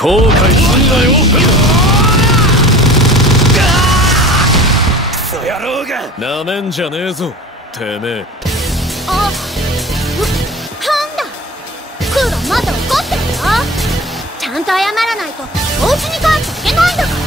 後悔すんなよクソ野郎が。なめんじゃねえぞ。てめえ。あうなんだクーラまだ怒ってるよちゃんと謝らないと。お家に帰っちゃいけないんだから。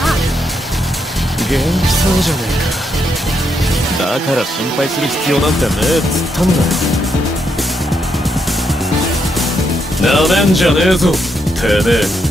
元気そうじゃねえか。だから心配する必要なんてねえ。っつったんだ。よなめんじゃねえぞ。てめえ。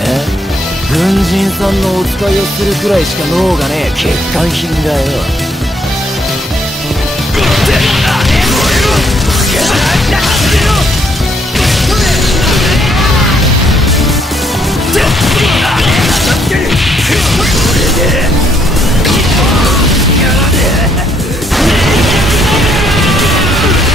ね。軍人さんのお使いをするくらいしか脳がねえ欠陥品だよ。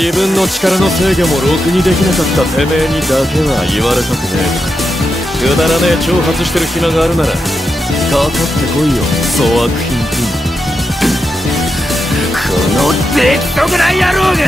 自分の力の制御もろくにできなかったてめえにだけは言われたくねえ。くだらねえ挑発してる暇があるならかかってこいよ。粗悪品くんこのデクソぐらい野郎が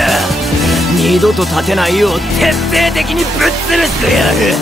二度と立てないよう徹底的にぶっ潰してやる。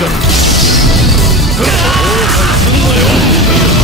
だろ後悔すんなよ